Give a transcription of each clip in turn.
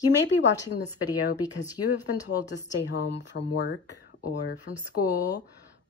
You may be watching this video because you have been told to stay home from work or from school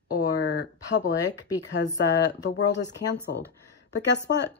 or public because uh, the world is canceled. But guess what?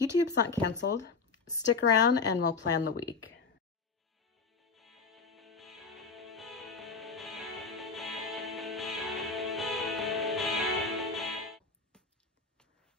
YouTube's not canceled. Stick around and we'll plan the week.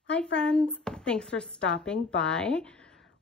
Hi friends, thanks for stopping by.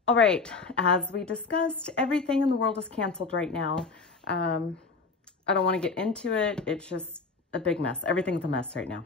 All right, as we discussed, everything in the world is canceled right now. Um, I don't want to get into it. It's just a big mess. Everything's a mess right now.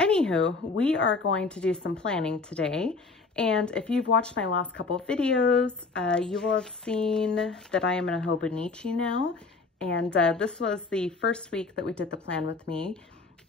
Anywho, we are going to do some planning today. And if you've watched my last couple of videos, uh, you will have seen that I am in a Hobonichi now. And uh, this was the first week that we did the plan with me.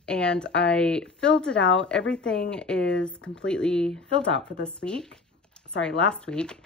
And I filled it out. Everything is completely filled out for this week. Sorry, last week.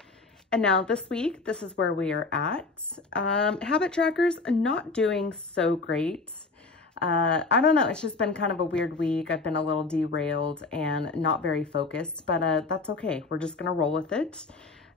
And now this week, this is where we are at. Um, habit trackers, not doing so great. Uh, I don't know, it's just been kind of a weird week. I've been a little derailed and not very focused, but uh, that's okay. We're just gonna roll with it.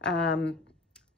Um,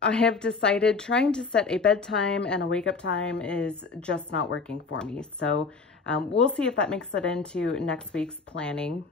I have decided trying to set a bedtime and a wake up time is just not working for me. So um, we'll see if that makes it into next week's planning.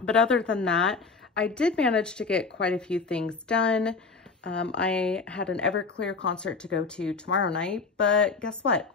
But other than that, I did manage to get quite a few things done. Um, I had an Everclear concert to go to tomorrow night, but guess what?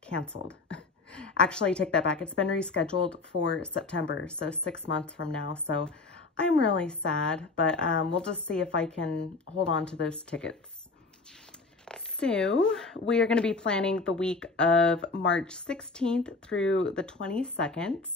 Canceled. Actually, take that back. It's been rescheduled for September, so six months from now. So I'm really sad, but um, we'll just see if I can hold on to those tickets. So we are going to be planning the week of March 16th through the 22nd.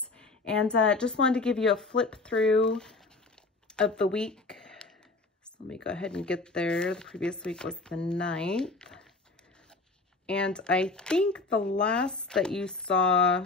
And uh, just wanted to give you a flip through of the week let me go ahead and get there. The previous week was the 9th. And I think the last that you saw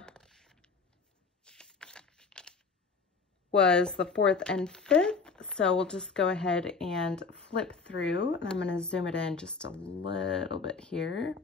was the 4th and 5th. So we'll just go ahead and flip through. And I'm going to zoom it in just a little bit here.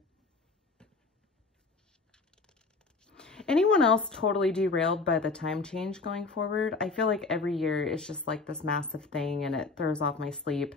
Anyone else totally derailed by the time change going forward? I feel like every year it's just like this massive thing and it throws off my sleep.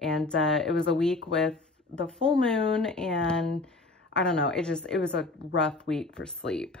And uh, it was a week with the full moon and I don't know, it just, it was a rough week for sleep.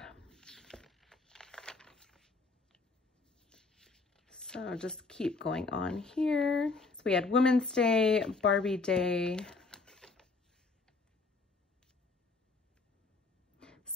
So just keep going on here. So we had Women's Day, Barbie Day,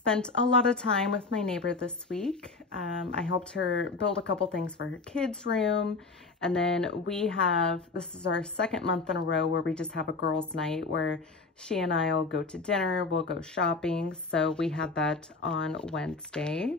Spent a lot of time with my neighbor this week. Um, I helped her build a couple things for her kids' room. And then we have, this is our second month in a row where we just have a girls' night where she and I will go to dinner, we'll go shopping. So we had that on Wednesday.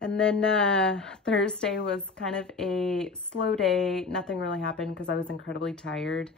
And then uh, Thursday was kind of a slow day. Nothing really happened because I was incredibly tired.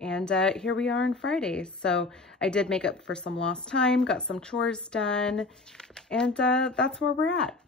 And uh, here we are on Friday. So I did make up for some lost time, got some chores done, and uh, that's where we're at.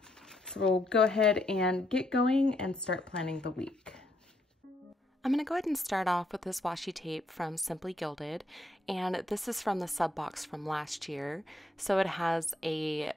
So we'll go ahead and get going and start planning the week. I'm going to go ahead and start off with this washi tape from Simply Gilded, and this is from the sub box from last year, so it has a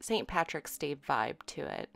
St. Patrick's Day vibe to it.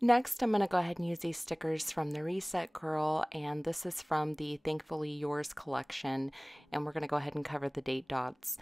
Next, I'm going to go ahead and use these stickers from the Reset Girl, and this is from the Thankfully Yours collection, and we're going to go ahead and cover the date dots.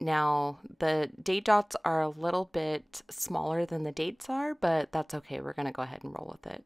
Now, the date dots are a little bit smaller than the dates are, but that's okay. We're going to go ahead and roll with it.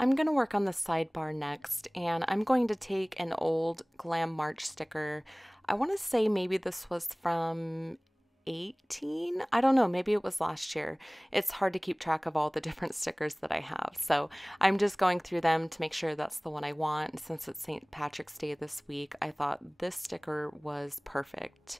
I'm going to work on the sidebar next, and I'm going to take an old Glam March sticker. I want to say maybe this was from 18. I don't know, maybe it was last year. It's hard to keep track of all the different stickers that I have. So I'm just going through them to make sure that's the one I want. Since it's St. Patrick's Day this week, I thought this sticker was perfect.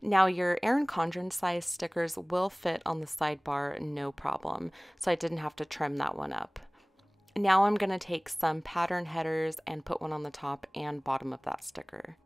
Now, your Erin Condren size stickers will fit on the sidebar, no problem. So I didn't have to trim that one up. Now I'm going to take some pattern headers and put one on the top and bottom of that sticker.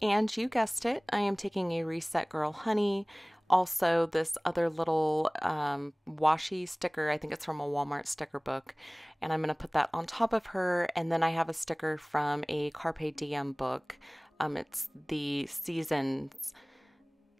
And you guessed it, I am taking a Reset Girl Honey. Also, this other little um, washi sticker, I think it's from a Walmart sticker book. And I'm going to put that on top of her. And then I have a sticker from a Carpe Diem book. Um, it's the Seasons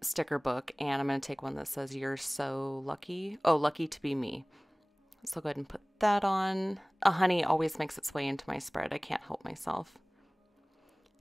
sticker book. And I'm going to take one that says, You're so lucky. Oh, lucky to be me. So go ahead and put that on. A honey always makes its way into my spread. I can't help myself.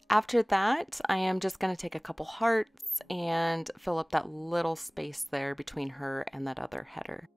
After that, I am just going to take a couple hearts and fill up that little space there between her and that other header.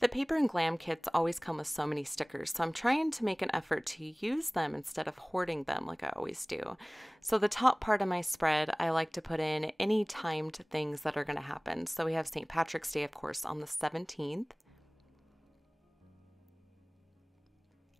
The paper and glam kits always come with so many stickers, so I'm trying to make an effort to use them instead of hoarding them like I always do. So the top part of my spread, I like to put in any timed things that are going to happen. So we have St. Patrick's Day, of course, on the 17th.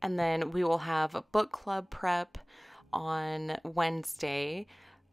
And then we will have a book club prep on Wednesday.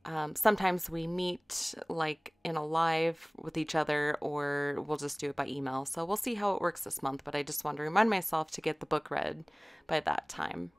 Um, sometimes we meet like in a live with each other, or we'll just do it by email. So we'll see how it works this month, but I just want to remind myself to get the book read by that time.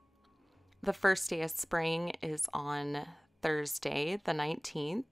The first day of spring is on Thursday, the 19th.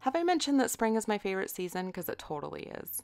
Have I mentioned that spring is my favorite season? Because it totally is.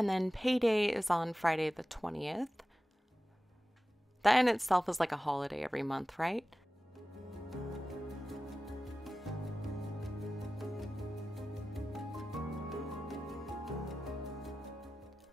And then payday is on Friday the 20th. That in itself is like a holiday every month, right?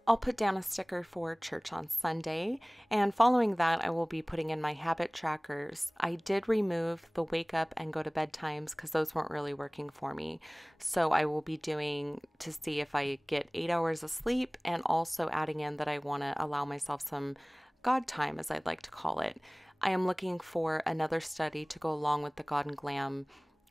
I'll put down a sticker for church on Sunday, and following that, I will be putting in my habit trackers. I did remove the wake up and go to bed times because those weren't really working for me. So I will be doing to see if I get eight hours of sleep and also adding in that I want to allow myself some God time, as I'd like to call it. I am looking for another study to go along with the God and Glam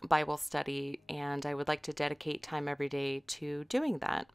Bible study, and I would like to dedicate time every day to doing that.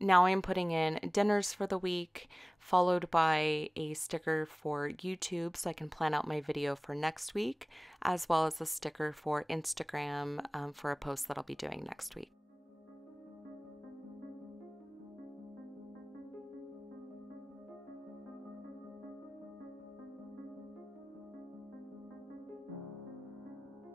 Now I'm putting in dinners for the week, followed by a sticker for YouTube so I can plan out my video for next week, as well as a sticker for Instagram um, for a post that I'll be doing next week.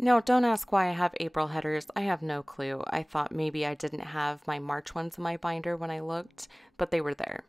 No, don't ask why I have April headers. I have no clue. I thought maybe I didn't have my March ones in my binder when I looked, but they were there.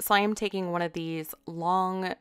So I am taking one of these long,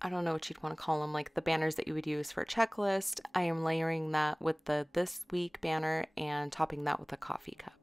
I don't know what you'd want to call them, like the banners that you would use for a checklist. I am layering that with the this week banner and topping that with a coffee cup.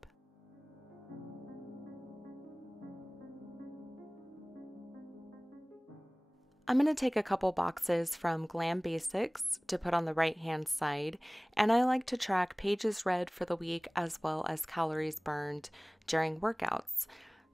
I'm going to take a couple boxes from Glam Basics to put on the right hand side, and I like to track pages read for the week as well as calories burned during workouts.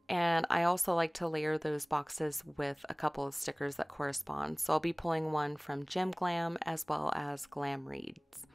And I also like to layer those boxes with a couple of stickers that correspond. So I'll be pulling one from Gym Glam as well as Glam Reads.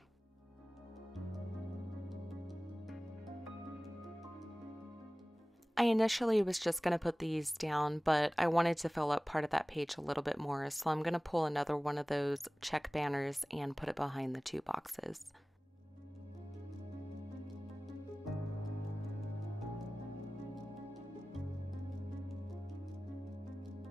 I initially was just going to put these down, but I wanted to fill up part of that page a little bit more, so I'm going to pull another one of those check banners and put it behind the two boxes.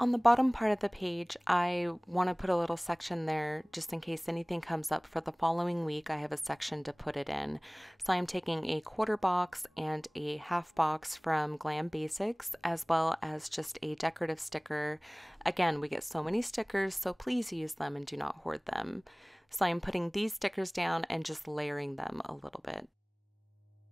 On the bottom part of the page, I want to put a little section there just in case anything comes up for the following week. I have a section to put it in. So I'm taking a quarter box and a half box from Glam Basics, as well as just a decorative sticker. Again, we get so many stickers, so please use them and do not hoard them. So I'm putting these stickers down and just layering them a little bit.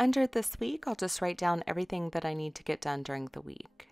Under this week, I'll just write down everything that I need to get done during the week.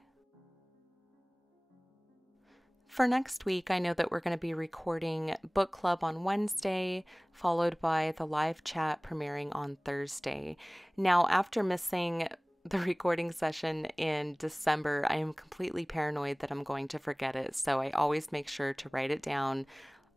For next week, I know that we're going to be recording book club on Wednesday, followed by the live chat premiering on Thursday. Now, after missing the recording session in December, I am completely paranoid that I'm going to forget it. So I always make sure to write it down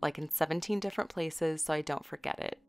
like in 17 different places so I don't forget it.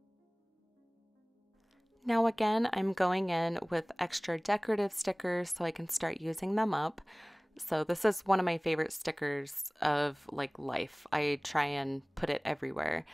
Now again, I'm going in with extra decorative stickers so I can start using them up. So this is one of my favorite stickers of like life. I try and put it everywhere.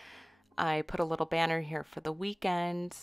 I put a little banner here for the weekend.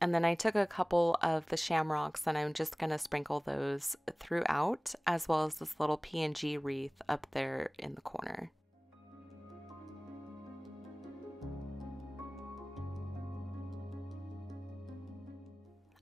And then I took a couple of the shamrocks and I'm just going to sprinkle those throughout as well as this little PNG wreath up there in the corner.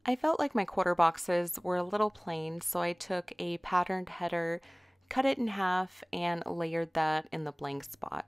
I felt like my quarter boxes were a little plain, so I took a patterned header, cut it in half, and layered that in the blank spot.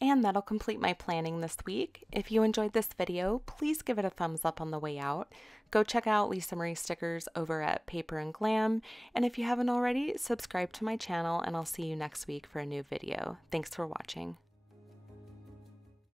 And that'll complete my planning this week. If you enjoyed this video, please give it a thumbs up on the way out. Go check out Lisa Marie stickers over at Paper and Glam. And if you haven't already, subscribe to my channel and I'll see you next week for a new video. Thanks for watching.